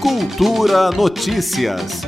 Cultura Notícias.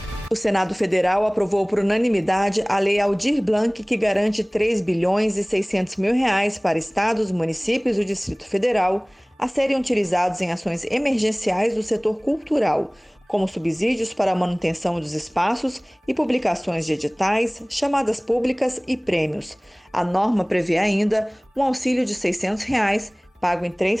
O Senado Federal aprovou por unanimidade a Lei Aldir Blanc, que garante 3 bilhões e 600 mil reais para estados, municípios e o Distrito Federal a serem utilizados em ações emergenciais do setor cultural, como subsídios para a manutenção dos espaços e publicações de editais, chamadas públicas e prêmios. A norma prevê ainda um auxílio de 600 reais, pago em três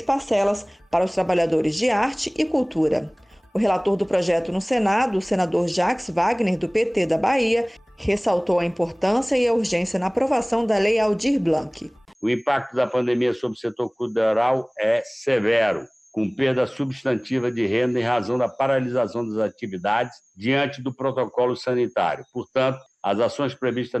parcelas para os trabalhadores de arte e cultura. O relator do projeto no Senado, o senador Jacques Wagner, do PT da Bahia, ressaltou a importância e a urgência na aprovação da Lei Aldir Blanc. O impacto da pandemia sobre o setor cultural é severo, com perda substantiva de renda em razão da paralisação das atividades diante do protocolo sanitário. Portanto, as ações previstas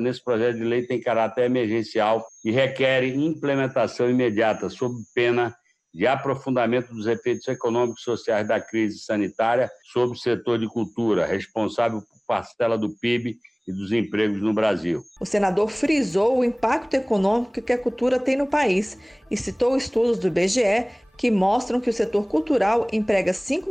nesse projeto de lei têm caráter emergencial e requerem implementação imediata, sob pena de aprofundamento dos efeitos econômicos e sociais da crise sanitária sobre o setor de cultura, responsável por parcela do PIB e dos empregos no Brasil. O senador frisou o impacto econômico que a cultura tem no país e citou estudos do BGE que mostram que o setor cultural emprega 5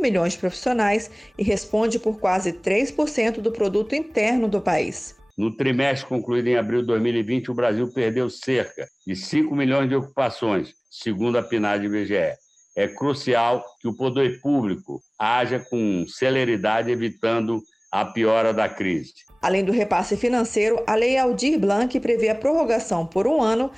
milhões de profissionais e responde por quase 3% do produto interno do país. No trimestre concluído em abril de 2020, o Brasil perdeu cerca de 5 milhões de ocupações, segundo a PNAD e BGE. É crucial que o poder público haja com celeridade, evitando a piora da crise. Além do repasse financeiro, a Lei Aldir Blanc prevê a prorrogação por um ano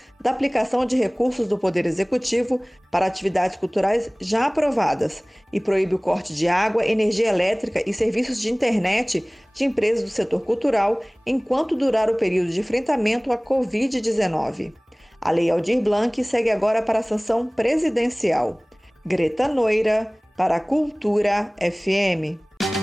da aplicação de recursos do Poder Executivo para atividades culturais já aprovadas e proíbe o corte de água, energia elétrica e serviços de internet de empresas do setor cultural enquanto durar o período de enfrentamento à Covid-19. A Lei Aldir Blanc segue agora para a sanção presidencial. Greta Noira, para a Cultura FM.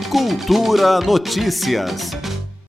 Cultura Notícias.